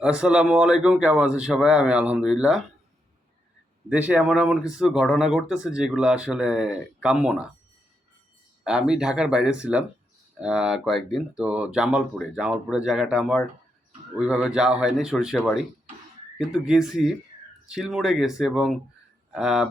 আসসালামু আলাইকুম, কেমন আছেন সবাই? আমি আলহামদুলিল্লাহ। দেশে এমন এমন কিছু ঘটনা ঘটতেছে যেগুলো আসলে কাম্য না। আমি ঢাকার বাইরে ছিলাম কয়েকদিন, তো জামালপুরে। জামালপুরের জায়গাটা আমার ওইভাবে যাওয়া হয়নি সরিষাবাড়ি কিন্তু গেছি চিলমুড়ে গেছি এবং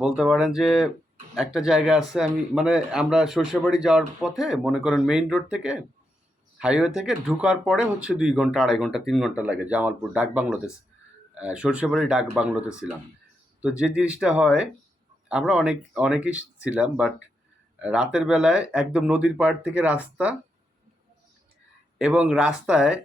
বলতে পারেন যে একটা জায়গা আছে, আমি মানে আমরা সরিষাবাড়ি যাওয়ার পথে মনে করেন মেইন রোড থেকে হাইওয়ে থেকে ঢুকার পরে হচ্ছে দুই ঘণ্টা, আড়াই ঘণ্টা, তিন ঘণ্টা লাগে। জামালপুর, ডাক বাংলোতে সরিষাবাড়ি ডাক বাংলোতে ছিলাম। তো যে জিনিসটা হয়, আমরা অনেক, অনেকেই ছিলাম বাট রাতের বেলায় একদম নদীর পাড় থেকে রাস্তা এবং রাস্তায়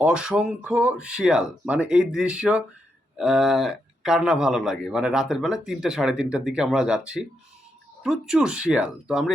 অসংখ্য শিয়াল। মানে এই দৃশ্য কার না ভালো লাগে? মানে রাতের বেলা তিনটা, সাড়ে তিনটার দিকে আমরা যাচ্ছি। প্রচুর শিয়াল। তো আমরা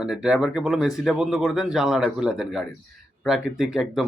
মানে ড্রাইভারকে বললাম এসিটা বন্ধ করে দেন, জানলাটা খুলে দেন গাড়ির। প্রাকৃতিক একদম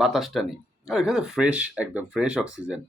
বাতাসটা নেই। আর এখানে ফ্রেশ একদম ফ্রেশ অক্সিজেন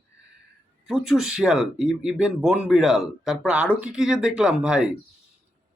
প্রচুর শিয়াল ইভেন বন বিড়াল। তারপর আরও কি কি যে দেখলাম ভাই,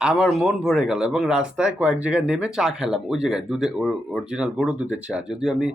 আমার মন ভরে গেল এবং রাস্তায় কয়েক জায়গায় নেমে চা খেলাম। ওই জায়গায় দুধে অরিজিনাল গরু দুধের চা। যদিও আমি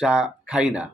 চা খাই না,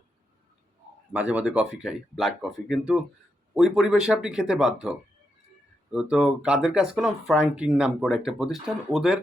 মাঝে মাঝে কফি খাই ব্ল্যাক কফি কিন্তু ওই পরিবেশে আপনি খেতে বাধ্য। তো কাদের কাজ করলাম ফ্র্যাঙ্কিং নাম করে একটা প্রতিষ্ঠান, ওদের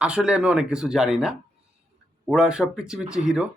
আসলে আমি অনেক কিছু জানি না। ওরা সব পিচ্ছি পিচ্ছি হিরো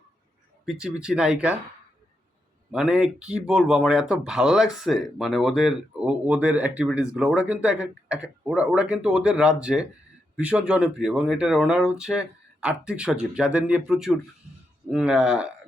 পিচ্ছি পিচ্ছি নায়িকা। মানে কি বলব আমার, এত ভালো লাগছে। মানে ওদের ওদের অ্যাক্টিভিটিসগুলো ওরা কিন্তু এক- এক- ওরা ওরা কিন্তু ওদের রাজ্যে ভীষণ জনপ্রিয় এবং এটার ওনার হচ্ছে আর্থিক সচিব, যাদের নিয়ে প্রচুর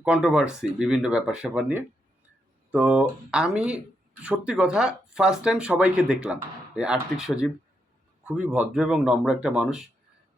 কন্ট্রোভার্সি বিভিন্ন ব্যাপার স্যাপার নিয়ে। তো আমি সত্যি কথা ফার্স্ট টাইম সবাইকে দেখলাম। এই আর্থিক সজীব খুবই ভদ্র এবং নম্র একটা মানুষ,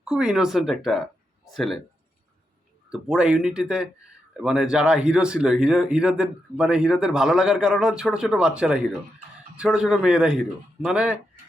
খুবই ইনোসেন্ট একটা ছেলে। তো পুরো ইউনিটিতে মানে যারা হিরো ছিল হিরো হিরোদের মানে হিরোদের ভালো লাগার কারণে ছোট ছোট বাচ্চারা হিরো ছোট ছোট মেয়েরা হিরো মানে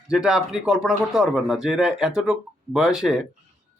যেটা আপনি কল্পনা করতে পারবেন না যে এরা এতটুক বয়সে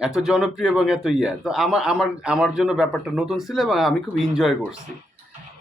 এত জনপ্রিয় এবং এত ইয়া। তো আমার আমার আমার জন্য ব্যাপারটা নতুন ছিল এবং আমি খুব এনজয় করছি।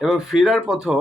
এবং ফেরার পথও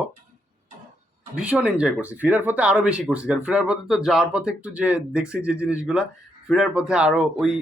ভীষণ এনজয় করছি। ফেরার পথে আরও বেশি করছি। কারণ ফেরার পথে তো যাওয়ার পথে একটু যে দেখছি যে জিনিসগুলা, ফেরার পথে আরও ওই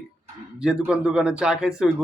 যে দোকান দোকানে চা খাইছি, ওই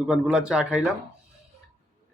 দোকানগুলা চা খাইলাম।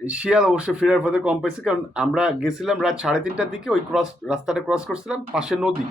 শিয়াল অবশ্য ফেরার পথে কম পাইছি, কারণ আমরা গেছিলাম রাত সাড়ে তিনটার দিকে, ওই ক্রস রাস্তাটা ক্রস করছিলাম, পাশে নদী।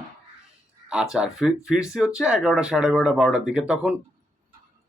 আচ্ছা আর ফিরছি হচ্ছে এগারোটা সাড়ে এগারোটা বারোটার দিকে। তখন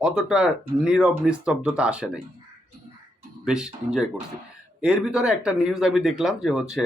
অতটা নীরব নিস্তব্ধতা আসে নাই। বেশ এনজয় করছি। এর ভিতরে একটা নিউজ আমি দেখলাম যে হচ্ছে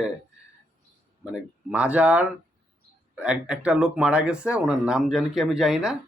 মানে মাজার, এক- একটা লোক মারা গেছে, ওনার নাম জানি কি আমি জানি না।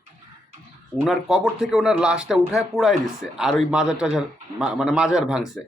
ওনার কবর থেকে ওনার লাশটা উঠায় পুড়াই দিচ্ছে আর ওই মাজার টাজার মানে মাজার ভাঙছে।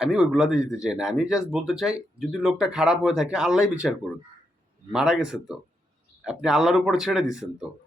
আমি ওইগুলাতে যেতে চাই না। আমি জাস্ট বলতে চাই, যদি লোকটা খারাপ হয়ে থাকে, আল্লাহ বিচার করুন মারা গেছে তো। আপনি আল্লাহর উপরে ছেড়ে দিচ্ছেন তো।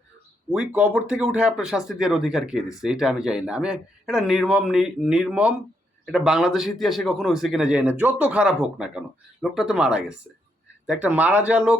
ওই কবর থেকে উঠে আপনার শাস্তি দেওয়ার অধিকার কে দিচ্ছে এটা আমি জানি না। আমি এটা নির্মম নির্মম, এটা বাংলাদেশ ইতিহাসে কখনো হয়েছে কিনা জানি না। যত খারাপ হোক না কেন, লোকটা তো মারা গেছে। তো একটা মারা যাওয়া লোক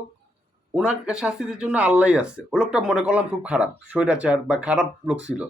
ওনাকে শাস্তি দেওয়ার জন্য আল্লাহই আছে। ও লোকটা মনে করলাম খুব খারাপ, স্বৈরাচার বা খারাপ লোক ছিল।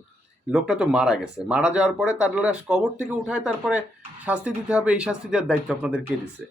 লোকটা তো মারা গেছে। মারা যাওয়ার পরে তার লাশ কবর থেকে উঠায়, তারপরে শাস্তি দিতে হবে, এই শাস্তি দেওয়ার দায়িত্ব আপনাদের কে দিছে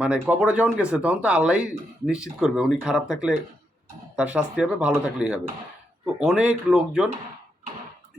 মানে কবরে যখন গেছে, তখন তো আল্লাহই নিশ্চিত করবে, উনি খারাপ থাকলে তার শাস্তি হবে, ভালো থাকলেই হবে। তো অনেক লোকজন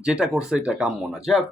যেটা করছে, এটা কাম্য না। যাক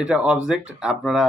এটা অবজেক্ট আপনারা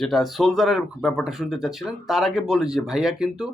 যেটা সোলজারের ব্যাপারটা শুনতে চাচ্ছিলেন, তার আগে বলি যে ভাইয়া কিন্তু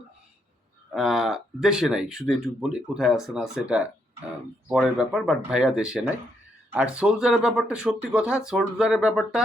দেশে নাই। শুধু এটুকু বলি কোথায় আছে না আছে এটা পরের ব্যাপার বাট ভাইয়া দেশে নাই। আর সোলজারের ব্যাপারটা সত্যি কথা সোলজারের ব্যাপারটা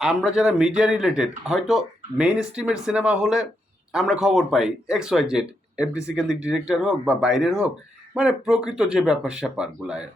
আমরা যারা মিডিয়া রিলেটেড হয়তো মেইন স্ট্রিমের সিনেমা হলে আমরা খবর পাই এক্স ওয়াই জেড এফডিসি কেন্দ্রিক ডিরেক্টর হোক বা বাইরের হোক মানে প্রকৃত যে ব্যাপার স্যাপারগুলায়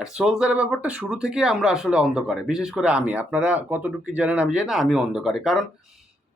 আর সোলজারের ব্যাপারটা শুরু থেকেই আমরা আসলে অন্ধকারে, বিশেষ করে আমি। আপনারা কতটুকু জানেন আমি জানি না, আমি অন্ধকারে। কারণ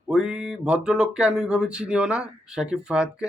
ওই ভদ্রলোককে আমি ওইভাবে চিনিও না শাকিব ফাহাদকে।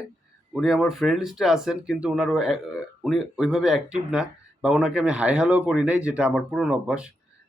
উনি আমার ফ্রেন্ড লিস্টে আছেন, কিন্তু ওনার উনি ওইভাবে অ্যাক্টিভ না বা ওনাকে আমি হাই হ্যালো করি নাই, যেটা আমার পুরনো অভ্যাস।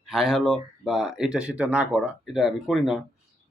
হাই হ্যালো বা এটা সেটা না করা, এটা আমি করি না।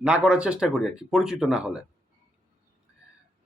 না করার চেষ্টা করি আর কি পরিচিত না হলে।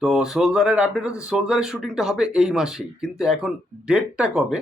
তো সোলজারের আপডেট হচ্ছে সোলজারের শুটিংটা হবে এই মাসেই, কিন্তু এখন ডেটটা কবে?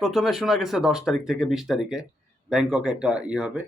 প্রথমে শোনা গেছে দশ তারিখ থেকে বিশ তারিখে ব্যাংককে একটা ইয়ে হবে।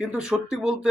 কিন্তু সত্যি বলতে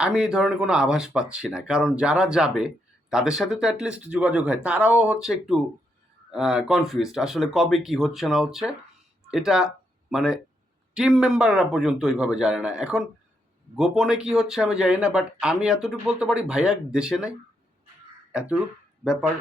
আমি এই ধরনের কোনো আভাস পাচ্ছি না। কারণ যারা যাবে, তাদের সাথে তো অ্যাটলিস্ট যোগাযোগ হয়। তারাও হচ্ছে একটু কনফিউজড আসলে কবে কি হচ্ছে না হচ্ছে। এটা মানে টিম মেম্বাররা পর্যন্ত ওইভাবে জানে না। এখন গোপনে কি হচ্ছে আমি জানি না বাট আমি এতটুকু বলতে পারি, ভাইয়া দেশে নাই। এতটুকু ব্যাপার।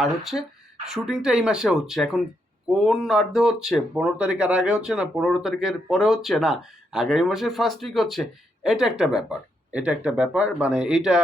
আর হচ্ছে শুটিংটা এই মাসে হচ্ছে। এখন কোন অর্ধে হচ্ছে? পনেরো তারিখের আগে হচ্ছে না? পনেরো তারিখের পরে হচ্ছে না? আগামী মাসের ফার্স্ট উইক হচ্ছে। এটা একটা ব্যাপার। এটা একটা ব্যাপার। মানে এটা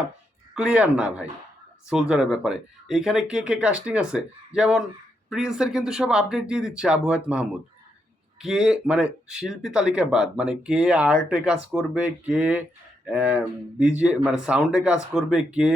ক্লিয়ার না ভাই সোলজারের ব্যাপারে। এইখানে কে কে কাস্টিং আছে? যেমন প্রিন্সের কিন্তু সব আপডেট দিয়ে দিচ্ছে আবহাত মাহমুদ। কে মানে শিল্পী তালিকা বাদ মানে কে আর্টে কাজ করবে, কে বিজে মানে সাউন্ডে কাজ করবে, কে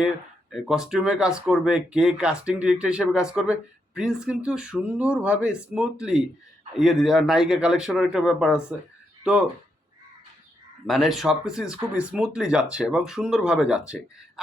কস্টিউমে কাজ করবে, কে কাস্টিং ডিরেক্টর হিসেবে কাজ করবে প্রিন্স কিন্তু সুন্দরভাবে স্মুথলি ইয়ে নায়িকা কালেকশনের একটা ব্যাপার আছে। তো মানে সব কিছু খুব স্মুথলি যাচ্ছে এবং সুন্দরভাবে যাচ্ছে।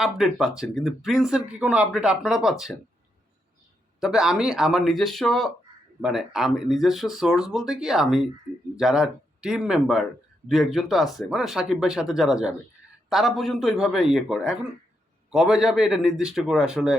আপডেট পাচ্ছেন। কিন্তু প্রিন্সের কি কোনো আপডেট আপনারা পাচ্ছেন? তবে আমি, আমার নিজস্ব মানে আমি, নিজস্ব সোর্স বলতে কি, আমি যারা টিম মেম্বার দু একজন তো আছে মানে সাকিব ভাইয়ের সাথে যারা যাবে, তারা পর্যন্ত ওইভাবে ইয়ে করে। এখন কবে যাবে এটা নির্দিষ্ট করে আসলে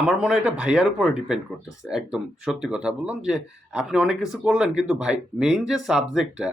আমার মনে হয় এটা ভাইয়ার উপরে ডিপেন্ড করতেছে। একদম সত্যি কথা বললাম যে, আপনি অনেক কিছু করলেন কিন্তু ভাই মেইন যে সাবজেক্টটা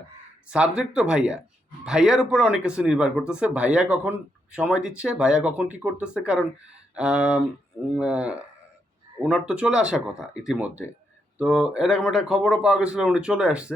সাবজেক্ট তো ভাইয়া। ভাইয়ার উপরে অনেক কিছু নির্ভর করতেছে। ভাইয়া কখন সময় দিচ্ছে, ভাইয়া কখন কি করতেছে? কারণ ওনার তো চলে আসার কথা ইতিমধ্যে। তো এরকম একটা খবরও পাওয়া গেছিল, উনি চলে আসছে।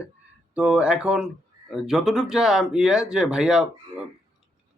তো এখন যতটুকু যা ইয়ে যে ভাইয়া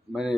মানে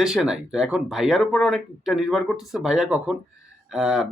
দেশে নাই। তো এখন ভাইয়ার উপরে অনেকটা নির্ভর করতেছে, ভাইয়া কখন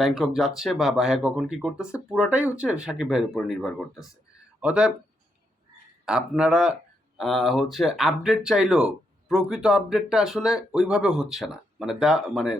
ব্যাংকক যাচ্ছে বা ভাইয়া কখন কি করতেছে, পুরোটাই হচ্ছে সাকিব ভাইয়ের উপরে নির্ভর করতেছে। অতএব আপনারা হচ্ছে আপডেট চাইলেও প্রকৃত আপডেটটা আসলে ওইভাবে হচ্ছে না। মানে দা মানে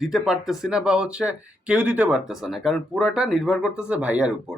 দিতে পারতেছি না বা হচ্ছে কেউ দিতে পারতেছে না। কারণ পুরাটা নির্ভর করতেছে ভাইয়ার উপর।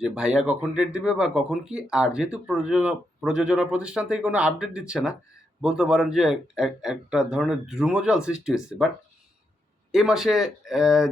যে ভাইয়া কখন ডেট দিবে বা কখন কি, আর যেহেতু প্রযোজনা প্রযোজনা প্রতিষ্ঠান থেকে কোনো আপডেট দিচ্ছে না বলতে পারেন যে এক- একটা ধরনের ধ্রুমজল সৃষ্টি হচ্ছে বাট এ মাসে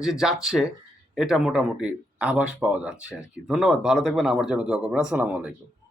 যে যাচ্ছে, এটা মোটামুটি আভাস পাওয়া যাচ্ছে আর কি। ধন্যবাদ, ভালো থাকবেন, আমার জন্য দোয়া করবেন। আসসালামু আলাইকুম।